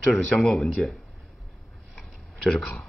这是相关文件，这是卡，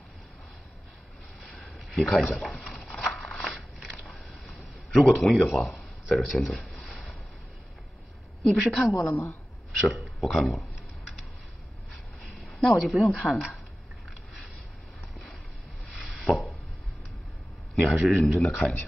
你看一下吧。如果同意的话，在这签字。你不是看过了吗？是我看过了。那我就不用看了。不，你还是认真的看一下。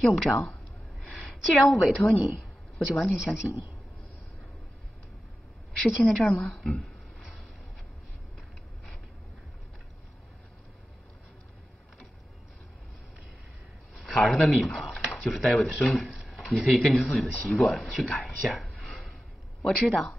用不着，既然我委托你，我就完全相信你。是签在这儿吗？嗯。卡上的密码就是戴维的生日，你可以根据自己的习惯去改一下。我知道。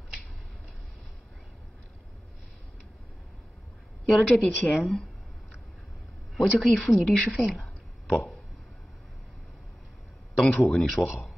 有了这笔钱，我就可以付你律师费了。不，当初我跟你说好，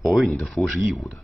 我为你的服务是义务的。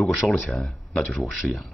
如果收了钱，那就是我食言了。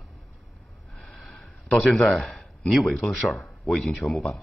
到现在，你委托的事儿我已经全部办完，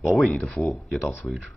我为你的服务也到此为止。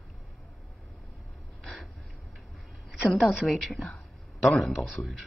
怎么到此为止呢？当然到此为止。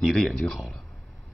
你的眼睛好了，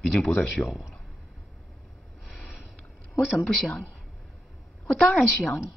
已经不再需要我了。我怎么不需要你？我当然需要你，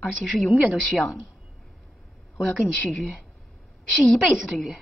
而且是永远都需要你。我要跟你续约，续一辈子的约。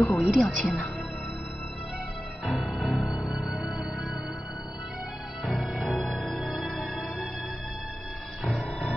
如果我一定要签呢？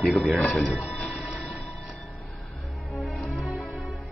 你跟别人签字吧。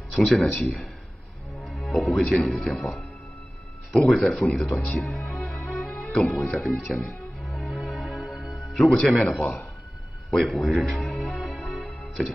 从现在起，我不会接你的电话，不会再复你的短信，更不会再跟你见面。如果见面的话，我也不会认识你。再见。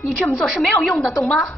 你这么做是没有用的，懂吗？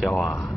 小啊，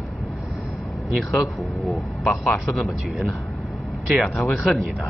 你何苦把话说那么绝呢？这样他会恨你的。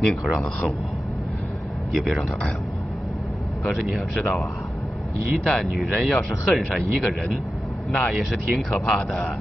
宁可让他恨我，也别让他爱我。可是你要知道啊，一旦女人要是恨上一个人，那也是挺可怕的。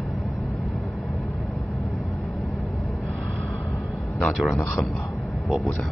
那就让他恨吧，我不在乎。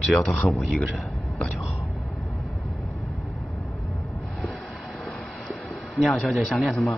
只要他恨我一个人，那就好。你好，小姐，想练什么？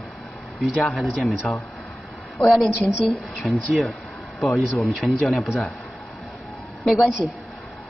瑜伽还是健美操？我要练拳击。拳击？不好意思，我们拳击教练不在。没关系，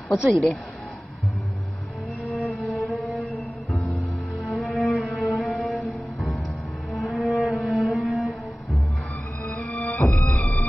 我自己练。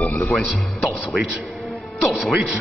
我们的关系到此为止，到此为止。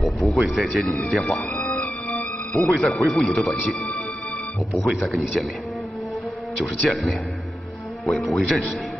我不会再接你的电话。不会再回复你的短信，我不会再跟你见面，就是见了面，我也不会认识你。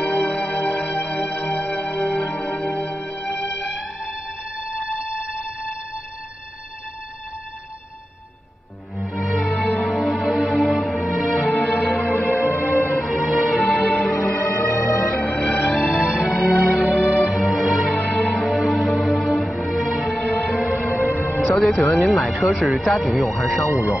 车是家庭用还是商务用？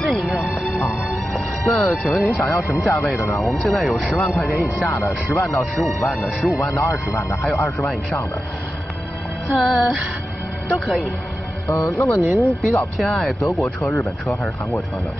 自己用。啊，那请问您想要什么价位的呢？我们现在有十万块钱以下的，十万到十五万的，十五万到二十万的，还有二十万以上的。呃，都可以，呃，那么您比较偏爱德国车、日本车还是韩国车呢？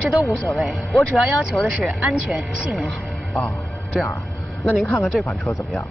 这都无所谓。我主要要求的是安全、性能好。啊，这样啊，那您看看这款车怎么样？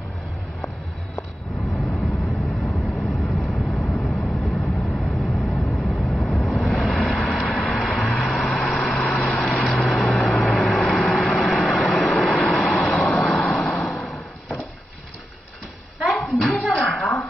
哎，你今天上哪儿啊？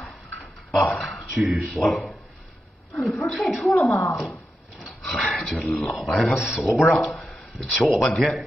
啊，去所里。你不是退出了吗？嗨，这老白他死活不让，求我半天。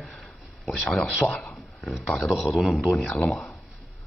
我想想算了，大家都合作那么多年了嘛。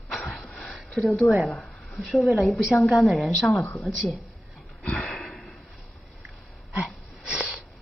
这就对了。你说为了一不相干的人伤了和气。哎，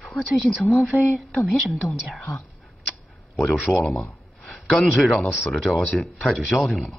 不过最近丛芳菲倒没什么动静哈。我就说了嘛，干脆让他死了这条心，他也就消停了嘛。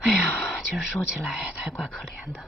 哎呀，其实说起来他也怪可怜的。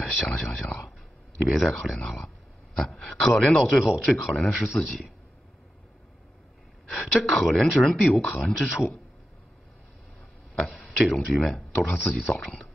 呀，行了行了行了，你别再可怜他了。哎，可怜到最后，最可怜的是自己。这可怜之人必有可恨之处。哎，这种局面都是他自己造成的。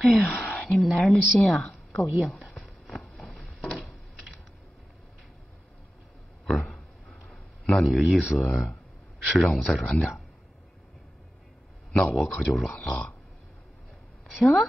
哎呀，你们男人的心啊，够硬的。不是，那你的意思是让我再软点？那我可就软了。行啊，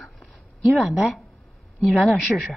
你软呗，你软点试试。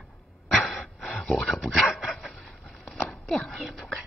我可不敢。谅你也不敢。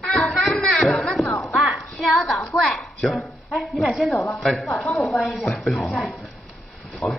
爸爸妈妈，我们走吧，需要早会。行。哎，你俩先走吧。哎，把窗户关一下。哎，备好下雨。好嘞。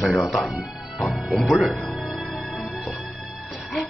以后不许再叫大姨啊，我们不认识她。走了。哎，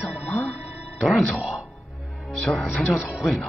走吗？当然走啊，小雅参加早会呢。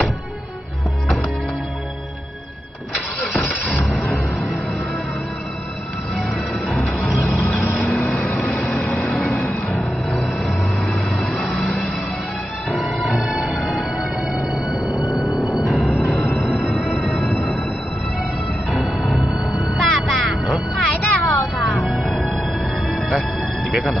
别看他。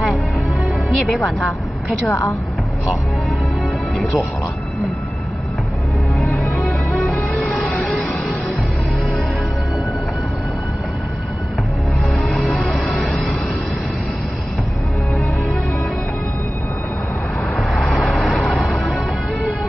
哎，你也别管他，开车啊。好，你们坐好了。嗯。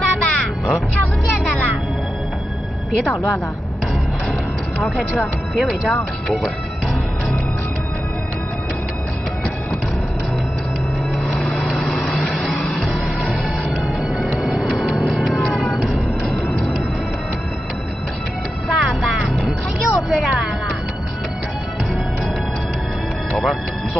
爸爸，嗯看不见他了。别捣乱了，好好开车，别违章。不会。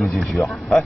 赶紧进去啊！哎，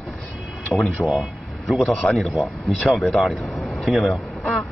我跟你说啊，如果他喊你的话，你千万别搭理他，听见没有？啊。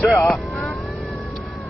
小雅啊，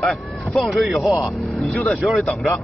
哎，放学以后啊，你就在学校里等着，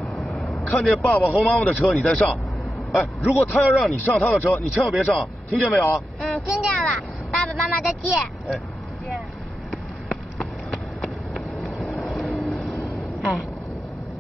看见爸爸和妈妈的车你再上。哎，如果他要让你上他的车，你千万别上，听见没有啊？嗯，听见了，爸爸妈妈再见。哎，再见。哎，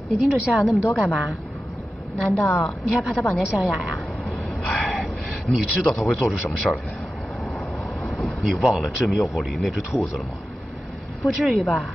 你盯着小雅那么多干嘛？难道你还怕他绑架小雅呀？哎，你知道他会做出什么事儿来？你忘了《致命诱惑》里那只兔子了吗？不至于吧？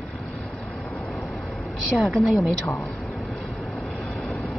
小雅跟他又没仇。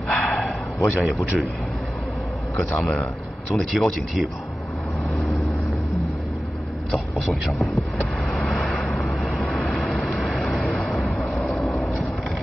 哎，我想也不至于。可咱们总得提高警惕吧。走，我送你上班。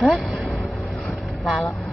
哎，来了。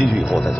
进去以后再走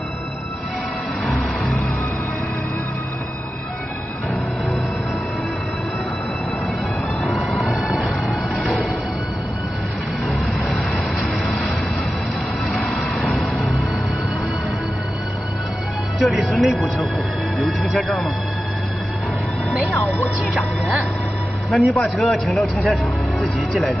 你把车停到停车场，自己进来找。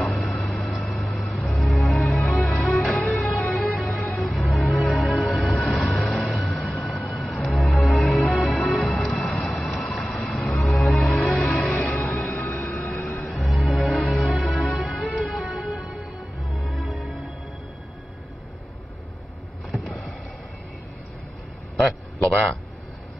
哎，老白，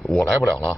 我来不了了。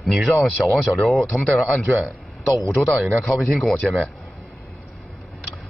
哎，你让小王、小刘他们带上案卷到五洲大酒店咖啡厅跟我见面。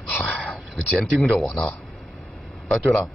嗨，这个简盯着我呢。哎，对了，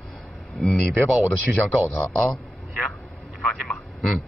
你别把我的去向告诉他啊。行，你放心吧。嗯。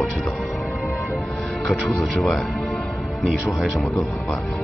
我知道，可除此之外，你说还有什么更好的办法？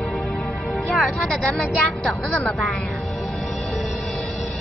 要是他在咱们家等着怎么办呀？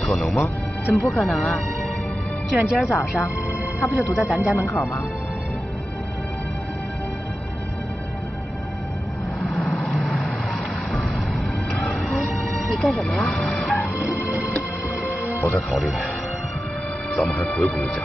可能吗？怎么不可能啊？就像今儿早上，他不就堵在咱们家门口吗？你干什么呀？我在考虑，咱们还回不回家？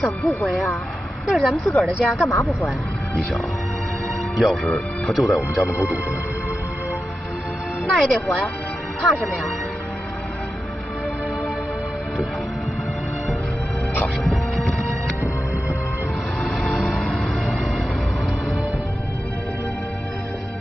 怎么不回啊？那是咱们自个儿的家，干嘛不还？你想，钥匙他就在我们家门口堵着呢？那也得还，怕什么呀？对呀，怕什么？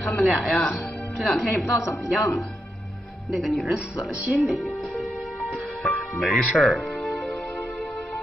他们俩呀，这两天也不知道怎么样了。那个女人死了心没有？没事儿，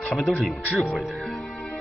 他们都是有智慧的人。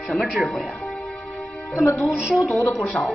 什么智慧啊？他们读书读的不少，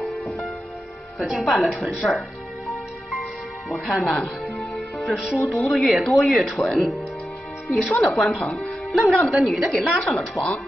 可竟办了蠢事儿。我看呐，这书读的越多越蠢。你说那关鹏，愣让那个女的给拉上了床。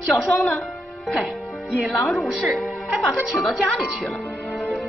小双呢，嘿，引狼入室，还把他请到家里去了。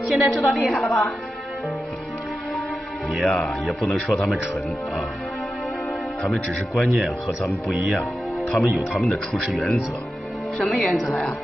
现在知道厉害了吧？你呀、也不能说他们蠢啊，他们只是观念和咱们不一样，他们有他们的处事原则。什么原则呀？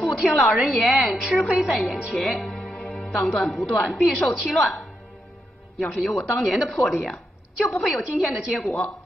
不听老人言，吃亏在眼前，当断不断，必受其乱。要是有我当年的魄力啊，就不会有今天的结果。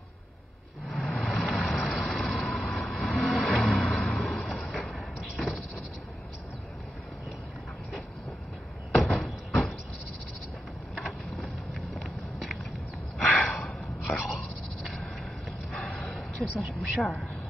还好，这算什么事儿？走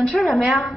想吃什么呀？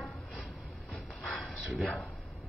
随便。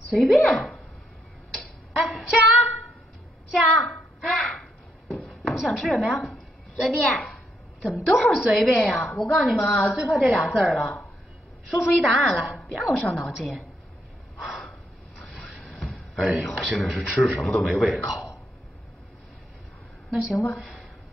随便。哎，夏阳夏阳，哎，你想吃什么呀？随便。怎么都是随便呀？我告诉你们啊，最怕这俩字儿了。说出一答案来，别让我伤脑筋。哎呦，现在是吃什么都没胃口那行吧，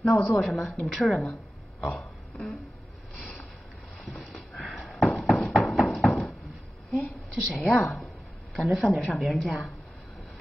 那我做什么，你们吃什么。啊！嗯。哎，这谁呀？赶着饭点上别人家？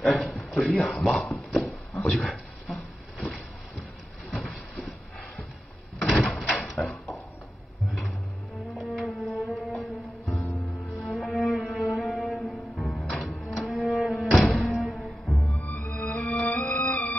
哎，这是叶涵吧？我去看。哎，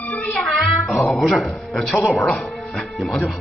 是不是叶涵？哦，不是，呃敲错门了。哎，你忙去吧。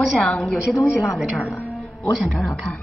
我想有些东西落在这儿了，我想找找看。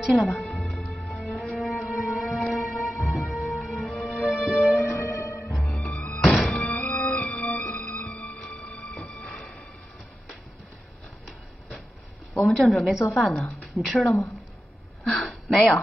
进来吧。我们正准备做饭呢，你吃了吗？啊，没有，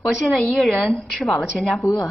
我现在一个人吃饱了，全家不饿，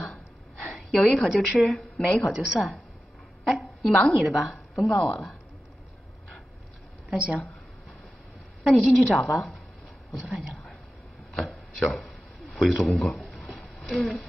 有一口就吃，没一口就算。哎，你忙你的吧，甭管我了。那行，那你进去找吧，我做饭去了。哎，行，回去做功课。嗯。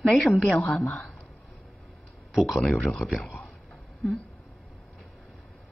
没什么变化吗？不可能有任何变化。嗯，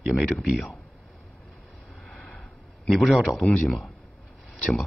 也没这个必要。你不是要找东西吗？请吧。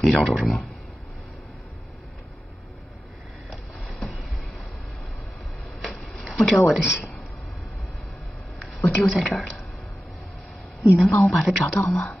你想找什么？我找我的心，我丢在这儿了。你能帮我把它找到吗？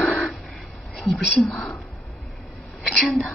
你不信吗？真的。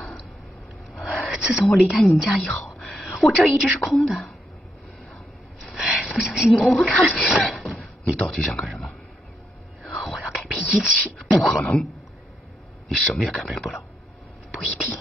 自从我离开你们家以后，我这儿一直是空的。不相信你们，我会看。你到底想干什么？一切。不可能，你什么也改变不了。不一定，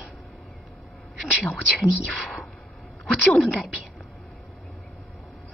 只要我全力以赴，我就能改变。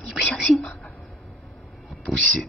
你不相信吗？我不信。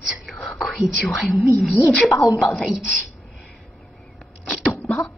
罪恶、愧疚还有秘密一直把我们绑在一起，你懂吗？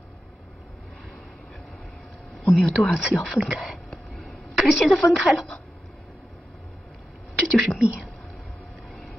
我们有多少次要分开？可是现在分开了吗？这就是命，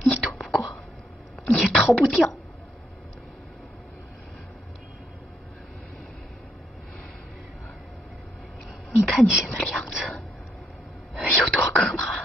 你躲不过，你也逃不掉。你看你现在的样子，有多可怕？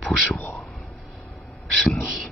不是我，是你。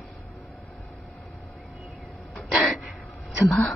怎么，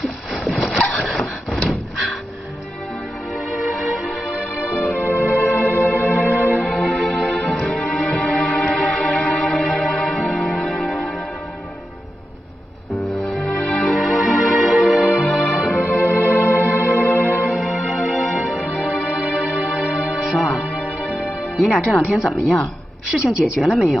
俩这两天怎么样？事情解决了没有？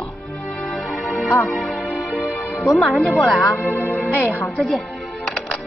啊，我们马上就过来啊！哎，好，再见。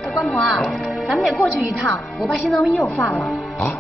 哎，关鹏啊，咱们得过去一趟，我爸心脏病又犯了。啊，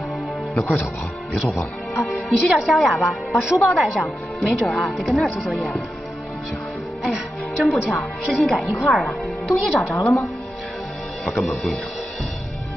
那快走吧，别做饭了。啊，你去叫萧雅吧，把书包带上，没准啊得跟那儿做作业了。行。哎呀，真不巧，事情赶一块儿了。东西找着了吗？他根本不用找，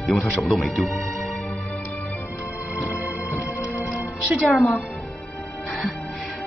因为他什么都没丢。是这样吗？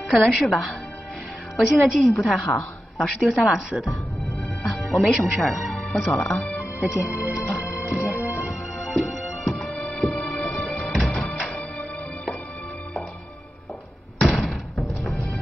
可能是吧。我现在记性不太好，老是丢三落四的。啊，我没什么事儿了，我走了啊，再见。啊，再见。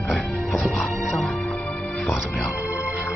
哎，他走了。走了。爸怎么样了？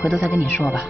回头再跟你说吧。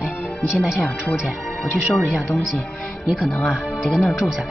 哎，你先带夏雅出去，我去收拾一下东西。你可能啊得跟那儿住下来。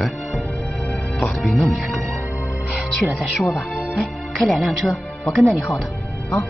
哎，爸的病那么严重啊？哎呀，去了再说吧。开两辆车，我跟在你后头，啊。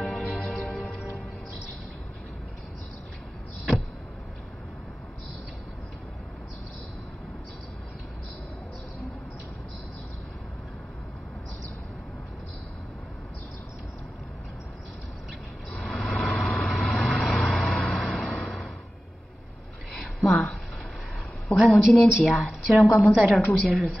看从今天起啊，就让关鹏在这儿住些日子，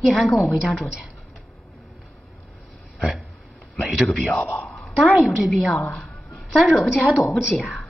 叶涵跟我回家住去。哎，没这个必要吧？当然有这必要了，咱惹不起还躲不起啊。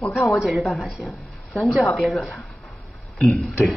我看我姐这办法行，咱最好别惹他。嗯，对，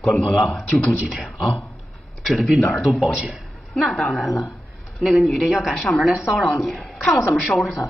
关鹏啊，就住几天啊，这里比哪儿都保险。那当然了，那个女的要敢上门来骚扰你，看我怎么收拾她。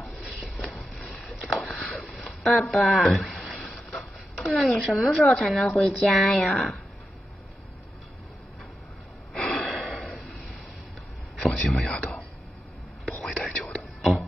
爸爸，那你什么时候才能回家呀？放心吧，丫头，不会太久的啊。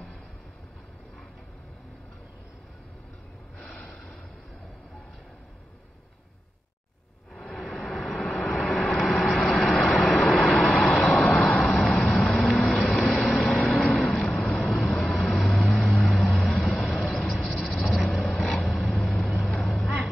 哎，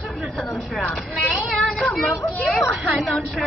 是不是特能吃啊？没有，怎么不比我还能吃？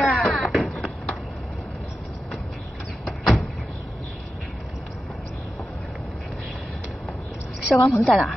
肖光鹏在哪儿？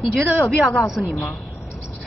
你觉得我有必要告诉你吗？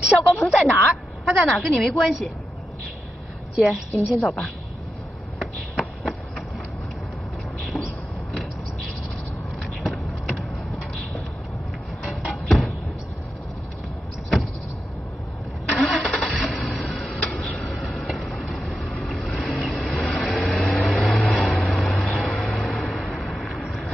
肖光鹏在哪儿？他在哪儿跟你没关系。姐，你们先走吧。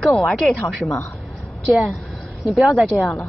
跟我玩这套是吗？娟，你不要再这样了，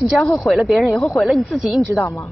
你这样会毁了别人，也会毁了你自己，你知道吗？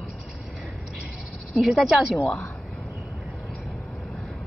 你是在教训我？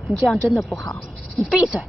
你这样真的不好。你闭嘴！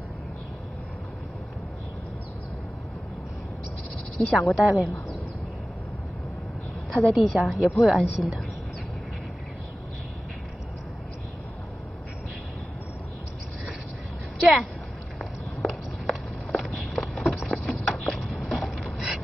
你想过戴维吗？他在地下也不会安心的。娟，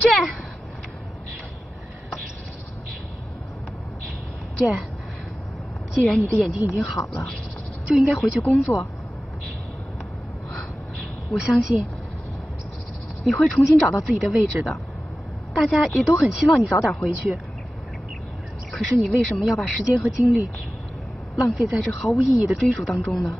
娟，娟，既然你的眼睛已经好了，就应该回去工作。我相信你会重新找到自己的位置的，大家也都很希望你早点回去。可是你为什么要把时间和精力浪费在这毫无意义的追逐当中呢？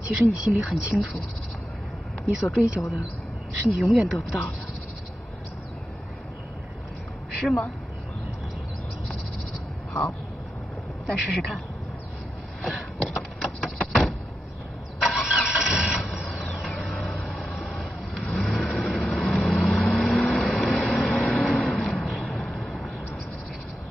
其实你心里很清楚，你所追求的是你永远得不到的。是吗？好，再试试看。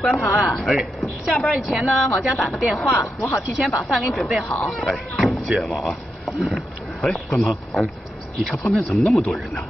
关鹏啊，哎，下班以前呢，往家打个电话，我好提前把饭给你准备好。哎，谢谢妈啊。哎，关鹏，嗯，你这旁边怎么那么多人呢？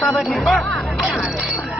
大白天，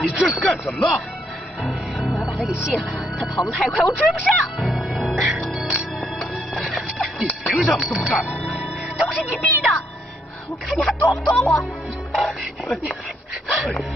你这是干什么呢？我要把他给卸了，他跑得太快，我追不上。你凭什么这么干？你逼的，我看你还躲不躲我？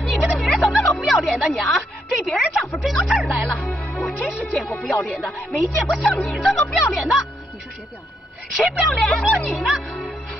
你这个女人怎么那么不要脸呢？你啊，追别人丈夫追到这儿来了，我真是见过不要脸的，没见过像你这么不要脸的。你说谁不要脸？谁不要脸？我说你呢？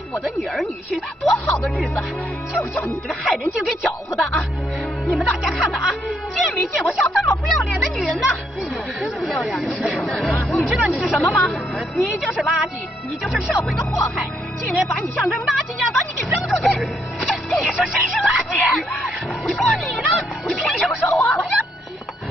我的女儿女婿多好的日子，就叫你这个害人精给搅和的啊！你们大家看看啊，见没见过像这么不要脸道你是什么吗？你就是垃圾，你就是社会的祸害！竟然把你像扔垃圾一样把你给扔出去！你说谁是垃圾？我说你呢？你凭什么说我？我要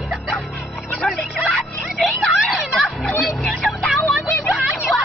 你怎么？你说谁是垃圾？谁打你呢？你凭什么打我？你打你了？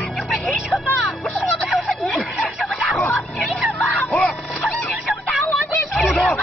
你凭什么？我说的就是你，凭什么打我？凭什么？好了，凭什么打我？你凭什么？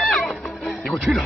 你给我听着，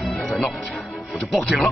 你要再闹下去，我就报警了。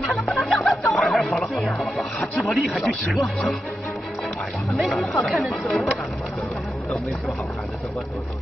他能，不能让他走。哎，好了好了好了，这么厉害就行了。行哎呀，没什么好看的，走吧。都没什么好看的，走吧走走，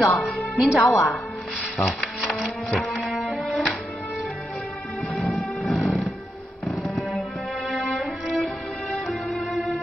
总，您找我啊？啊，坐。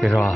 别说啊，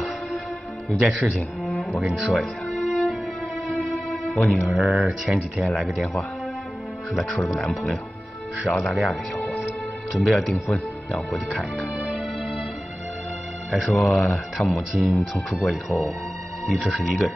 有件事情我跟你说一下。我女儿前几天来个电话，说她处了个男朋友，是澳大利亚的小伙子，准备要订婚，让我过去看一看。还说她母亲从出国以后一直是一个人，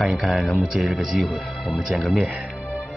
看一看能不能借这个机会我们见个面，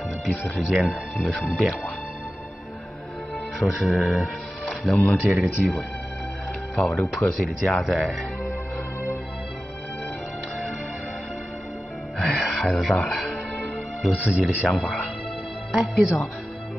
可能彼此之间呢就没什么变化。说是能不能借这个机会。把我这个破碎的家再……哎呀，孩子大了，有自己的想法了。哎，毕总，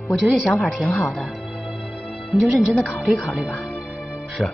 我觉得这想法挺好的，你就认真的考虑考虑吧。是啊，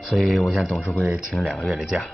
所以我向董事会请了两个月的假，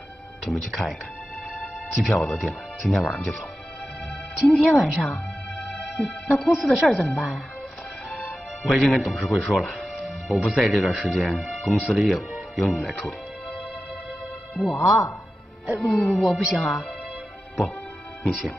准备去看一看。机票我都订了，今天晚上就走。今天晚上？那公司的事儿怎么办呀？我已经跟董事会说了，我不在这段时间，公司的业务。由你来处理。我，呃，我不行啊。不，你行。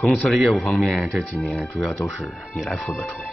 公司的业务方面这几年主要都是你来负责处理，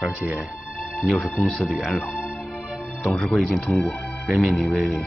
而且你又是公司的元老，董事会已经通过任命你为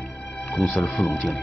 公司的副总经理，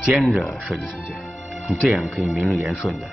兼着设计总监，你这样可以名正言顺的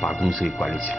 把公司给管理起来。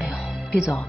哎呦，毕总，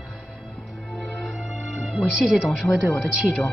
我谢谢董事会对我的器重。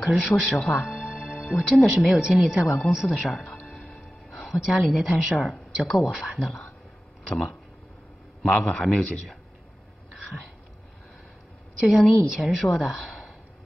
可是说实话，我真的是没有精力再管公司的事儿了。我家里那摊事儿就够我烦的了。怎么，麻烦还没有解决？嗨，就像你以前说的，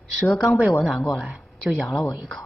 蛇刚被我暖过来，就咬了我一口。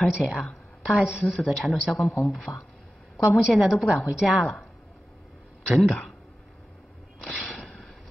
而且啊，他还死死的缠着肖关鹏不放。关鹏现在都不敢回家了。真的？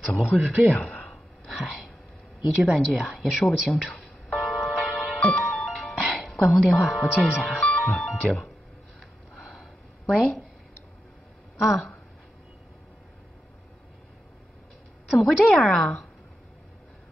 怎么会是这样呢？嗨，一句半句啊，也说不清楚。哎关鹏电话，我接一下啊。嗯，你接吧。喂。啊。怎么会这样啊？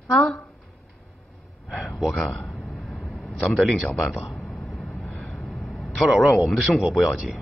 啊。我看，咱们得另想办法。他扰乱我们的生活不要紧，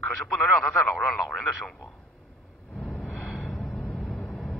可是不能让他再扰乱老人的生活。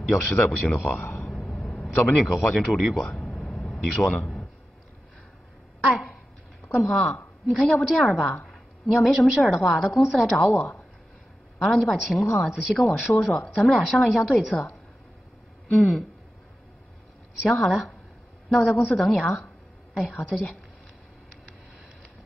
要实在不行的话，咱们宁可花钱住旅馆，你说呢？哎。关鹏，你看，要不这样吧，你要没什么事儿的话，到公司来找我，完了你把情况啊仔细跟我说说，咱们俩商量一下对策。嗯，行，好了，那我在公司等你啊。哎，好，再见。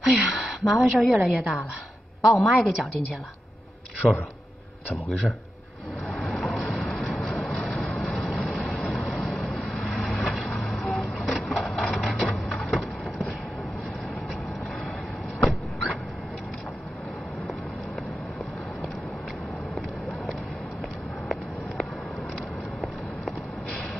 哎呀，麻烦事越来越大了，把我妈也给搅进去了。说说，怎么回事？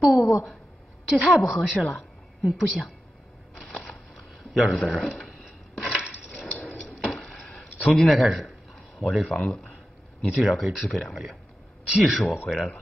不不不，这太不合适了，嗯，不行。钥匙在这儿。从今天开始，我这房子你最少可以支配两个月，即使我回来了，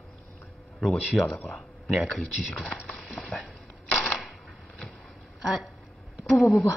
如果需要的话，你还可以继续住。来。哎，不不不不，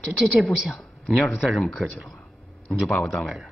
这这这不行。你要是再这么客气的话，你就把我当外人。了。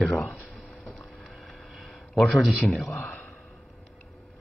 叶叔。我说句心里话，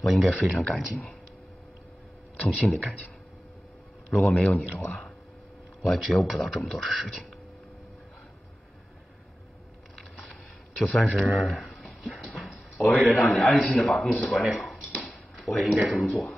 我应该非常感激你，从心里感激你。如果没有你的话，我还觉悟不到这么多的事情。就算是我为了让你安心的把公司管理好，我也应该这么做。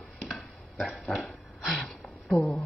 来，拿着。哎呀，不，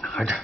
拿着。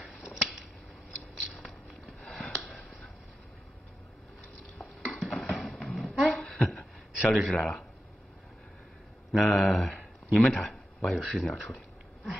哎肖律师来了，那你们谈，我还有事情要处理。哎，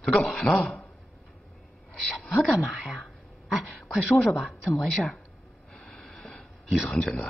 他干嘛呢？什么干嘛呀？哎，快说说吧，怎么回事？意思很简单，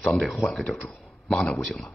咱们得换个地儿住，妈那不行了，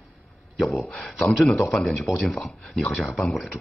要不咱们真的到饭店去包间房，你和夏夏搬过来住，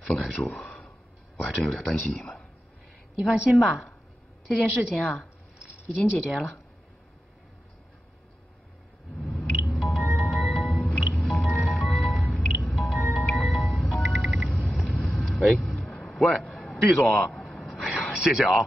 分开住。我还真有点担心你们。你放心吧，这件事情啊，已经解决了。喂，喂，毕总啊，哎呀，谢谢啊，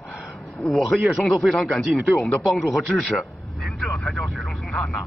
我和叶双都非常感激你对我们的帮助和支持。您这才叫雪中送炭呐！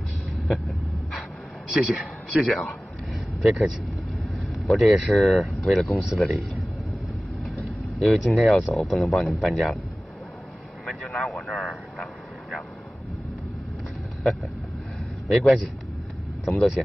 谢谢，谢谢啊。别客气，我这也是为了公司的利益。因为今天要走，不能帮你们搬家了。你们就拿我这儿当家吧。没关系，怎么都行。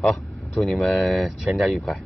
好，祝你们全家愉快，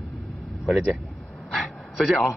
回来见。哎，再见啊。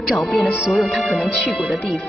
我找遍了所有他可能去过的地方，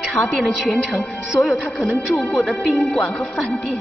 查遍了全城所有他可能住过的宾馆和饭店，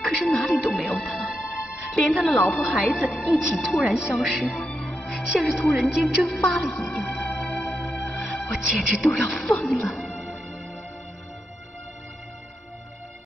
可是哪里都没有他，连他的老婆孩子一起突然消失，像是从人间蒸发了一样，我简直都要疯了。